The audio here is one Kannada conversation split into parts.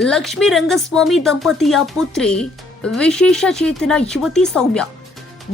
ಲಕ್ಷ್ಮೀ ರಂಗಸ್ವಾಮಿ ದಂಪತಿಯ ಪುತ್ರಿ ವಿಶೇಷ ಚೇತನ ಯುವತಿ ಸೌಮ್ಯ.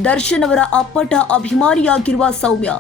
ದರ್ಶನ್ ಅವರ ಅಪ್ಪಟ ಅಭಿಮಾನಿಯಾಗಿರುವ ಸೌಮ್ಯ.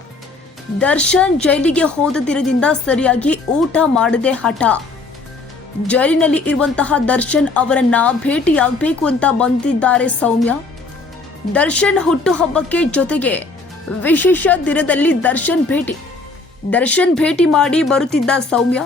ದರ್ಶನ್ ಜೈಲಿಗೆ ಹೋದ ದಿನದಿಂದ ಸರಿಯಾಗಿ ಊಟ ಮಾಡದೆ ಹಠ. ಜೈಲಿನಲ್ಲಿ ಇರುವಂತಹ ದರ್ಶನ್ ಅವರನ್ನ ಭೇಟಿಯಾಗಬೇಕು ಅಂತ ಬಂದಿದ್ದಾರೆ ಸೌಮ್ಯ. ದರ್ಶನ್ ಹುಟ್ಟುಹಬ್ಬಕ್ಕೆ ಜೊತೆಗೆ ವಿಶೇಷ ದಿನದಲ್ಲಿ ದರ್ಶನ್ ಭೇಟಿ. ದರ್ಶನ್ ಭೇಟಿ ಮಾಡಿ ಬರುತ್ತಿದ್ದ ಸೌಮ್ಯ.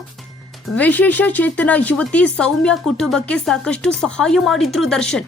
ವಿಶೇಷ ಚೇತನ ಯುವತಿ ಸೌಮ್ಯ ಕುಟುಂಬಕ್ಕೆ ಸಾಕಷ್ಟು ಸಹಾಯ ಮಾಡಿದ್ರು ದರ್ಶನ್.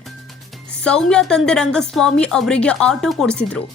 ಸೌಮ್ಯ ತಂದೆ ರಂಗಸ್ವಾಮಿ ಅವರಿಗೆ ಆಟೋ ಕೊಡಿಸಿದ್ರು.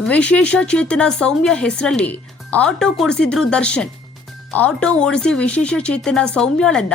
ವಿಶೇಷ ಚೇತನ ಸೌಮ್ಯ ಹೆಸರಲ್ಲಿ ಆಟೋ ಕೊಡಿಸಿದ್ರು ದರ್ಶನ್. ಆಟೋ ಓಡಿಸಿ ವಿಶೇಷ ಚೇತನ ಸೌಮ್ಯಳನ್ನ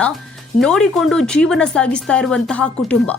ನೋಡಿಕೊಂಡು ಜೀವನ ಸಾಗಿಸ್ತಾ ಇರುವಂತಹ ಕುಟುಂಬ.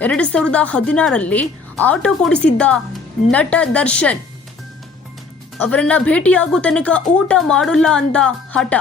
ಎರಡು ಸಾವಿರದ ಹದಿನಾರಲ್ಲಿ ಆಟೋ ಕೊಡಿಸಿದ್ದ ನಟ ದರ್ಶನ್. ಅವರನ್ನ ಭೇಟಿಯಾಗುವ ತನಕ ಊಟ ಮಾಡೋಲ್ಲ ಅಂದ ಹಠ.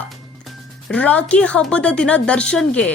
ರಾಖಿ ಹಬ್ಬದ ದಿನ ದರ್ಶನ್ಗೆ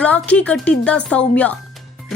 ರಾಖಿ ಕಟ್ಟಿದ್ದ ಸೌಮ್ಯ,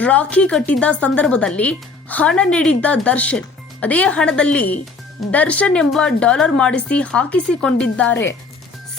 ರಾಖಿ ಕಟ್ಟಿದ್ದ ಸಂದರ್ಭದಲ್ಲಿ ಹಣ ನೀಡಿದ್ದ ದರ್ಶನ್. ಅದೇ ಹಣದಲ್ಲಿ ದರ್ಶನ್ ಎಂಬ ಡಾಲರ್ ಮಾಡಿಸಿ ಹಾಕಿಸಿಕೊಂಡಿದ್ದಾರೆ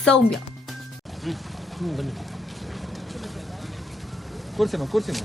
ಸೌಮ್ಯ. ಕೂರ್ಸಿಮ್ಮ ಕೂರ್ಸಿಮ್ಮ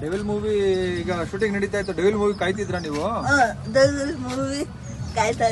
ಡೆವಿಲ್ ಮೂವಿ ಈಗ ಶೂಟಿಂಗ್ ನಡೀತಾ ಇತ್ತು ಡೆವಿಲ್ ಮೂವಿ ಕಾಯ್ತಿದ್ರಾ ನೀವು ಮೂವಿ ಕಾಯ್ತಾ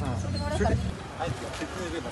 ಹಾ. Shooting- ಆಯ್ತು. Shooting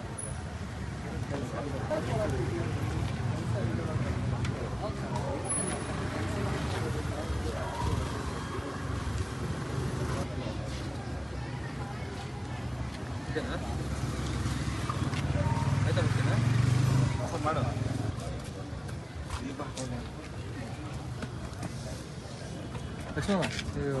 ಲಕ್ಷ್ಮಮ್ಮ ನೀವು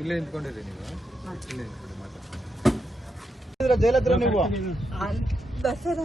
ಇಲ್ಲೇ ನಿಂತ್ಕೊಂಡಿರಿ ನೀವು. ಇಲ್ಲೇ ನಿಂತ್ಕೊಂಡು ಮಾತಾಡಿ ಜೈಲತ್ರ ನೀವು ದಸರಾ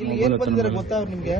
ಇಲ್ಲಿ ಏನ್ ಬಂದಿದ್ದಾರೆ ಗೊತ್ತಾ ಅವ್ರು ನಿಮ್ಗೆ?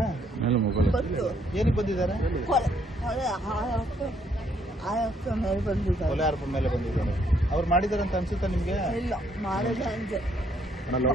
ಬಂದು. ಏನಕ್ಕೆ ಬಂದಿದ್ದಾರೆ? ಕೊಲೆ ಕೊಲೆ ಆಯಪ್ಪ ಆಯಪ್ಪ ಮೇಲೆ ಬಂದಿದ್ದಾರೆ. ಕೊಲೆ ಆರೋಪ ಮೇಲೆ ಬಂದಿದ್ದಾರೆ. ಅವ್ರು ಮಾಡಿದಾರೆ ಅಂತ ಅನ್ಸುತ್ತಾ ನಿಮ್ಗೆ? ಇಲ್ಲ ಮಾಡಿಲ್ಲ ಅಂದೆ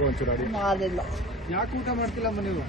ಒಂಚೂರು ಅಡಿ ಮಾಡಿಲ್ಲ. ಯಾಕೆ ಊಟ ಮಾಡ್ತಿಲ್ಲ ನೀವು?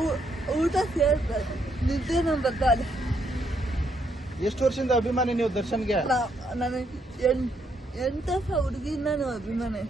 ಊ- ಊಟ ಸೇರ್ಬೇಕು ನಿದ್ದೆ ನಮ್ಮ ಬರ್ತಾರೆ ಎಷ್ಟು ವರ್ಷದಿಂದ ಅಭಿಮಾನಿ ನೀವು ದರ್ಶನ್ಗೆ? ನನಗೆ ಎಂಟು ಎಂತ ಸಹ ಹುಡುಗಿ ನಾನು ಅಭಿಮಾನಿ.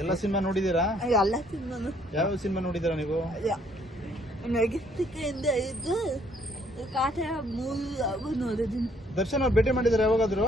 ಎಲ್ಲ ಸಿನಿಮಾ ನೋಡಿದೀರಾ ಎಲ್ಲ ಸಿನಿಮಾನು ಯಾವ ಸಿನಿಮಾ ನೋಡಿದೀರಾ ನೀವು? ಮೆಗಿಸ್ಟಿಕೆಯಿಂದ ಇದ್ದು ಕಾಟ ಮೂರು ಅವು ನೋಡಿದ್ದೀನಿ. ದರ್ಶನ್ ಅವ್ರು ಭೇಟಿ ಮಾಡಿದಾರೆ ಯಾವಾಗಾದ್ರು?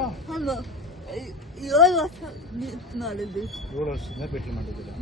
ಏಳು ವರ್ಷ ನಿಂತು ನೋಡಿದ್ವಿ ಏಳು ವರ್ಷದಿಂದ ಭೇಟಿ ಮಾಡಿದ್ದೀರಾ?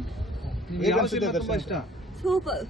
ನಿಮ್ಗೆ ಯಾವ ಸಿನಿಮಾ ತುಂಬಾ? ಇಷ್ಟ? ಸೂಪರ್.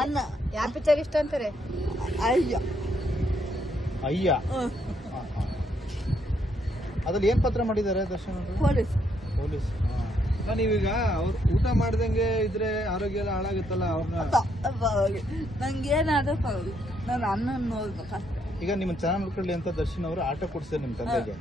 ಅನ್ನ. ಯಾವ ಪಿಕ್ಚರ್ ಇಷ್ಟ ಅಂತಾರೆ? ಅಯ್ಯ. ಅಯ್ಯ. ಅದ್ರಲ್ಲಿ ಏನ್ ಪತ್ರ ಮಾಡಿದ್ದಾರೆ ದರ್ಶನ್ ಅವರು? ಪೊಲೀಸ್. ಪೊಲೀಸ್. ನೀವೀಗ ಅವ್ರು ಊಟ ಮಾಡ್ದಂಗೆ ಇದ್ರೆ ಆರೋಗ್ಯ ಎಲ್ಲ ಹಾಳಾಗುತ್ತಲ್ಲ ಅವ್ರನ್ನ ನಂಗೆ ನಂಗೇನಾದ್ರೂ ನಾನು ಅನ್ನ ನೋಡ್ಬೇಕಷ್ಟೆ ಈಗ ನಿಮ್ಮ ಚೆನ್ನಾಗಿ ನೋಡ್ಕೊಳ್ಳಿ ಅಂತ ದರ್ಶನ್ ಅವರು ಆಟೋ ಕೊಡ್ಸಿದ್ರೆ ನಿಮ್ ತಂದೆಗೆ.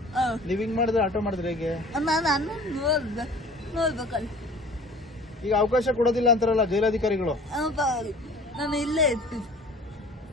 ನೀವ್ ಹಿಂಗ್ ಮಾಡಿದ್ರೆ ಆಟೋ ಮಾಡಿದ್ರೆ ಹೇಗೆ? ನಾನು ಅನ್ನ ನೋಡ್ದೆ ನೋಡ್ಬೇಕಲ್ಲ. ಈಗ ಅವಕಾಶ ಕೊಡೋದಿಲ್ಲ ಅಂತಾರಲ್ಲ ಜೈಲಾಧಿಕಾರಿಗಳು. ನಾನು ಇಲ್ಲೇ ಇರ್ತೀನಿ.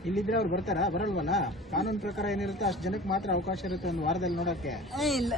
ಇಲ್ಲಿದ್ರೆ ಅವ್ರು ಬರ್ತಾರಾ? ಬರಲ್ವಲ್ಲ? ಕಾನೂನು ಪ್ರಕಾರ ಏನಿರುತ್ತೆ ಅಷ್ಟು ಜನಕ್ಕೆ ಮಾತ್ರ ಅವಕಾಶ ಇರುತ್ತೆ ಒಂದು ವಾರದಲ್ಲಿ ನೋಡಕ್ಕೆ. ಇಲ್ಲ.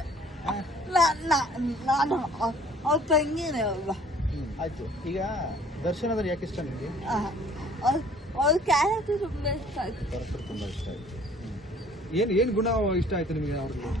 ನಾನು ಅವ್ರ ತಂಗಿನೇ ಅಲ್ವಾ? ಆಯ್ತು. ಈಗ ದರ್ಶನ್ ಅಂದ್ರೆ ಯಾಕೆ ಇಷ್ಟ ನಿಮಗೆ? ಅವ್ರ ಕ್ಯಾರೆಕ್ಟರ್ ತುಂಬ ಇಷ್ಟ ಆಯ್ತು. ಕ್ಯಾರೆಕ್ಟರ್ ತುಂಬಾ ಇಷ್ಟ ಆಯ್ತು. ಏನ್ ಏನ್ ಗುಣ ಇಷ್ಟ ಆಯ್ತು ನಿಮಗೆ ಅವ್ರಿಗೆ?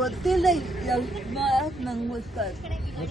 ಗೊತ್ತಿಲ್ಲ ನಂಗೆ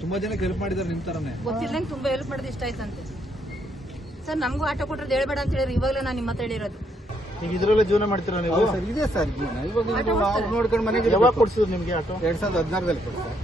ತುಂಬಾ ಜನಕ್ಕೆ ಹೆಲ್ಪ್ ಮಾಡಿದಾರೆ ನಿಮ್ ತರನೇ. ಗೊತ್ತಿಲ್ಲಂಗೆ ತುಂಬಾ ಹೆಲ್ಪ್ ಮಾಡೋದು ಇಷ್ಟ ಆಯ್ತಂತೆ. ಸರ್ ನಮಗೂ ಆಟೋ ಕೊಟ್ಟರೆ ಹೇಳ್ಬೇಡ ಅಂತ ಹೇಳಿದ್ರೆ ಇವಾಗಲೇ ನಾನು ನಿಮ್ಮ ಹತ್ರ ಹೇಳಿರೋದು. ಈಗ ಇದ್ರಲ್ಲೇ ಜೀವನ ಮಾಡ್ತೀರಾ ನೀವು? ಇದೆ ಸರ್ ಇವಾಗ ನೋಡ್ಕೊಂಡು ಮನೆಗೆ ಯಾವಾಗ ಕೊಡ್ಸಿದ್ರು ನಿಮಗೆ ಆಟೋ? ಎರಡ್ ಸಾವಿರದ ಹದಿನಾರದಲ್ಲಿ ಕೊಡ್ತಾರೆ.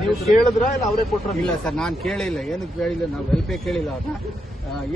ನೀವು ಕೇಳಿದ್ರ ಇಲ್ಲ ಅವರೇ ಕೊಟ್ರ? ಇಲ್ಲ ಸರ್ ನಾನು ಕೇಳಿಲ್ಲ. ಏನಕ್ಕೆ ಕೇಳಿಲ್ಲ? ನಾವು ಹೆಲ್ಪೇ ಕೇಳಿಲ್ಲ ಅವ್ರನ್ನ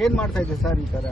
ಏನ್ ಮಾಡ್ತಾ ಇದ್ದೆ ಸರ್ ಈ ತರ?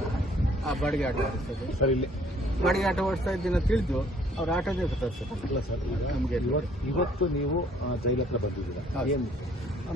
ಆ ಬಾಡಿಗೆ ಆಟ ಓಡಿಸೋದು ಸರ್ ಇಲ್ಲಿ ಬಾಡಿಗೆ ಆಟ ಓಡಿಸ್ತಾ ಇದ್ದೀನಿ ತಿಳಿದು ಅವ್ರ ಆಟನೇ ಬರ್ತಾರೆ ಸರ್. ಇಲ್ಲ ಸರ್ ನಮಗೆ ಇವತ್ತು ನೀವು ಜೈಲ್ ಹತ್ರ ಬಂದಿದ್ದೀರಾ? ಏನ್?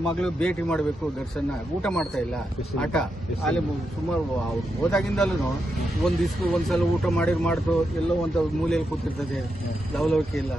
ಮಗಳು ಭೇಟಿ ಮಾಡಬೇಕು ದರ್ಶನ ಊಟ ಮಾಡ್ತಾ ಇಲ್ಲ. ಆಟ? ಅಲ್ಲಿ ಸುಮಾರು ಅವ್ರು ಹೋದಾಗಿಂದಲೂ ಒಂದ್ ದಿವ್ಸಕ್ಕೆ ಒಂದ್ಸಲ ಊಟ ಮಾಡಿರ್ ಮಾಡ್ತು ಎಲ್ಲೋ ಒಂದು ಮೂಲೆಯಲ್ಲಿ ಕೂತಿರ್ತದೆ. ಲವಲವಿಕೆ ಇಲ್ಲ.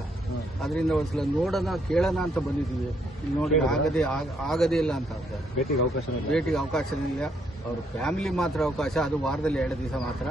ಅದರಿಂದ ಒಂದ್ಸಲ ನೋಡೋಣ ಕೇಳೋಣ ಅಂತ ಬಂದಿದ್ದೀವಿ. ನೋಡಿ ಆಗದೆ ಆಗ- ಆಗದೇ ಇಲ್ಲ ಅಂತ ಭೇಟಿಗೆ ಅವಕಾಶ ಭೇಟಿಗೆ ಅವಕಾಶ ಇಲ್ಲ. ಅವ್ರ ಫ್ಯಾಮಿಲಿ ಮಾತ್ರ ಅವಕಾಶ ಅದು ವಾರದಲ್ಲಿ ಎರಡು ದಿವಸ ಮಾತ್ರ.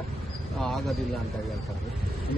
ಆಗೋದಿಲ್ಲ ಅಂತ ಹೇಳ್ತಾರೆ.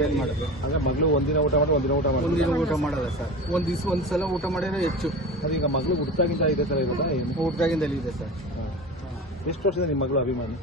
ಏನ್ ಮಾಡೋದು? ಅಂದ್ರೆ ಮಗಳು ಒಂದಿನ ಊಟ ಮಾಡಿ ಒಂದಿನ ಊಟ ಮಾಡಿ ಒಂದಿನ ಊಟ ಮಾಡೋದ ಸರ್. ಒಂದು ದಿವಸ ಒಂದು ಸಲ ಊಟ ಮಾಡಿದ್ರೆ ಹೆಚ್ಚು. ಅದೀಗ ಮಗಳು ಹುಟ್ಟಾಗಿಂದ ಇದೆ ಸರ್ ಇರೋದಾ ಏನು? ಊಟದಾಗಿಂದಲ್ಲಿ ಇದೆ ಸರ್. ಎಷ್ಟು ವರ್ಷದ ನಿಮ್ಮ ಮಗಳು ಅಭಿಮಾನಿ?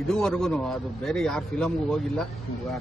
ಇದುವರೆಗೂ ಅದು ಬೇರೆ ಯಾರ ಫಿಲಮ್ಗೂ ಹೋಗಿಲ್ಲ.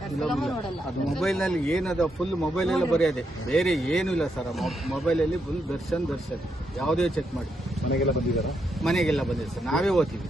ಫಿಲಮ್ ಅದು ಮೊಬೈಲ್ನಲ್ಲಿ ಏನದ ಫುಲ್ ಮೊಬೈಲ್ ಎಲ್ಲ ಬರೆಯೋದೆ. ಬೇರೆ ಏನು ಇಲ್ಲ ಸರ್ ಮೊಬೈಲ್ ಅಲ್ಲಿ ಫುಲ್ ದರ್ಶನ್ ದರ್ಶನ್. ಯಾವುದೇ ಚೆಕ್ ಮಾಡಿ. ಮನೆಗೆಲ್ಲ ಬಂದಿದ್ದಾರ? ಮನೆಗೆಲ್ಲ ಬಂದಿದೆ ಸರ್. ನಾವೇ ಓದ್ತೀವಿ.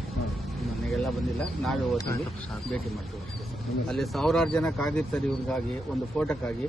ಮನೆಗೆಲ್ಲ ಬಂದಿಲ್ಲ. ನಾವೇ ಓದ್ತೀವಿ ಭೇಟಿ ಮಾಡ್ತೀವಿ ಅಲ್ಲಿ ಸಾವಿರಾರು ಜನ ಕಾದಿರ್ತಾರೆ ಇವ್ರಿಗಾಗಿ ಒಂದು ಫೋಟೋಕ್ಕಾಗಿ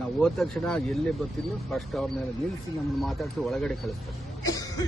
ನಾವು ಹೋದ ತಕ್ಷಣ ಎಲ್ಲಿ ಬರ್ತಿದ್ಲು? ಫಸ್ಟ್ ಅವ್ರನ್ನೆಲ್ಲ ನಿಲ್ಲಿಸಿ ನಮ್ಮನ್ನು ಮಾತಾಡಿಸಿ ಒಳಗಡೆ ಕಳಿಸ್ತಾರೆ.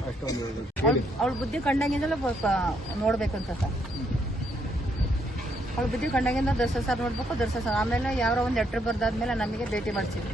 ಅಷ್ಟೊಂದು ಅವಳು ಬುದ್ಧಿ ಕಂಡಂಗಿಂದಲೂ ಅಂತ ಸರ್. ಅವ್ಳ ಬುದ್ಧಿ ಕಂಡಂಗಿಂದ ದರ್ಶನ ಸರ್ ನೋಡ್ಬೇಕು ದರ್ಶನ ಸರ್ ಆಮೇಲೆ ಯಾರೋ ಒಂದು ಲೆಟ್ರ್ ಬರ್ದಾದ್ಮೇಲೆ ನಮಗೆ ಭೇಟಿ ಮಾಡ್ತೀವಿ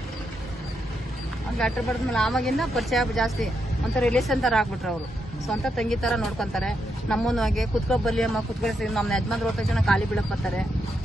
ಆ ಲೆಟ್ರ್ ಬರ್ದ್ಮೇಲೆ ಆವಾಗಿಂದ ಪರಿಚಯ ಜಾಸ್ತಿ ಒಂಥರ ರಿಲೇಷನ್ ಥರ ಆಗ್ಬಿಟ್ರು ಅವರು. ಸ್ವಂತ ತಂಗಿ ತರ ನೋಡ್ಕೊಂತಾರೆ. ನಮ್ಮನ್ನು ಹಾಗೆ ಕುತ್ಕೊ ಬರ್ಲಿ ಅಮ್ಮ ಕುತ್ಕೊಳಿಸಿ ನಮ್ಮ ಯಜಮಾನ್ರು ಹೋದ ಜನ ಖಾಲಿ ಬೀಳಕ್ ಬರ್ತಾರೆ.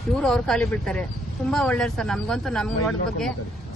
ಇವ್ರು ಅವ್ರು ಖಾಲಿ ಬೀಳ್ತಾರೆ. ತುಂಬಾ ಒಳ್ಳೇದು ಸರ್. ನಮ್ಗಂತೂ ನಮ್ಗೆ ನೋಡಿದ ಬಗ್ಗೆ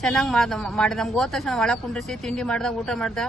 ಚೆನ್ನಾಗಿ ಮಾಡ್ದ. ಮಾಡಿ ನಮ್ಗೆ ಹೋದ ತಕ್ಷಣ ಒಳ ಕುಂಡ್ರಿಸಿ ತಿಂಡಿ ಮಾಡ್ದ ಊಟ ಮಾಡ್ದ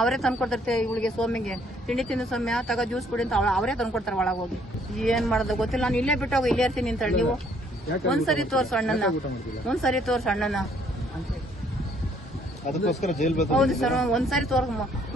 ಅವರೇ ತಂದ್ಕೊಡ್ತಾರೆ ಇವಳಿಗೆ ಸೋಮಿಗೆ. ತಿಂಡಿ ತಿನ್ನು ಸೌಮ್ಯ ತಗ ಜ್ಯೂಸ್ ಕುಡಿ ಅಂತ ಅವರೇ ತಂದ್ಕೊಡ್ತಾರೆ ಒಳಗೆ ಹೋಗಿ. ಏನ್ ಮಾಡೋದು ಗೊತ್ತಿಲ್ಲ. ನಾನು ಇಲ್ಲೇ ಬಿಟ್ಟೋಗಿ ಇಲ್ಲೇ ಇರ್ತೀನಿ ಅಂತ ಹೇಳಿ. ನೀವು ಒಂದ್ಸರಿ ತೋರ್ಸು ಅಣ್ಣನ ಒಂದ್ಸರಿ ತೋರ್ಸು ಅಣ್ಣನ. ಅದಕ್ಕೋಸ್ಕರ ಜೈಲ್ ಬೇಕು ಹೌದು ಸರ್ ಒಂದ್ಸರಿ ತೋರ್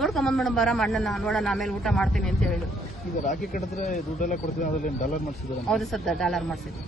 ನೋಡ್ಕೊಂಬಂದ್ ಮೇಡಮ್ ಬರಮ್ಮ ಅಣ್ಣನ ನೋಡೋಣ ಆಮೇಲೆ ಊಟ ಮಾಡ್ತೀನಿ ಅಂತ ಹೇಳಿ. ಈಗ ರಾಕಿ ಕಟ್ಟಿದ್ರೆ ದುಡ್ಡೆಲ್ಲ ಕೊಡ್ತೀನಿ ಅದ್ರಲ್ಲಿ ಡಾಲರ್ ಮಾಡಿಸಿದ್ರೆ ಹೌದು ಸರ್ ಡಾಲರ್ ಮಾಡಿಸಿದ್ರು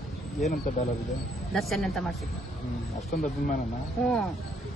ಏನಂತ ಡಾಲರ್ ಇದೆ? ದರ್ಶನ್ ಅಂತ ಮಾಡಿಸಿದ್ರು ಅಷ್ಟೊಂದು ಅಭಿಮಾನನ? ಹ್ಞೂ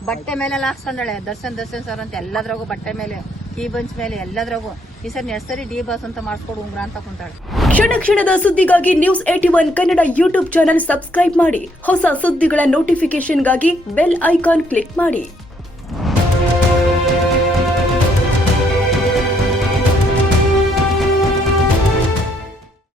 ಬಟ್ಟೆ ಮೇಲೆಲ್ಲ ಹಾಕ್ಸ್ಕೊಂಡಳೆ. ದರ್ಶನ್ ದರ್ಶನ್ ಸರ್ ಅಂತ ಎಲ್ಲದ್ರಾಗು ಬಟ್ಟೆ ಮೇಲೆ ಕೀ ಬಂಚ್ ಮೇಲೆ ಎಲ್ಲದ್ರಾಗು. ಈ ಸರ್ ನರ್ಸರಿ ಡಿ ಬಾಸ್ ಅಂತ ಮಾಡಿಸ್ಕೊಡು ಉಂಗ್ರ ಅಂತ ಕುಂತಾಳೆ. ಕ್ಷಣ ಕ್ಷಣದ ಸುದ್ದಿಗಾಗಿ news eighty one Kannada YouTube channel subscribe ಮಾಡಿ. ಹೊಸ ಸುದ್ದಿಗಳ ನೋಟಿಫಿಕೇಶನ್ಗಾಗಿ ಬೆಲ್ ಐಕಾನ್ ಕ್ಲಿಕ್ ಮಾಡಿ.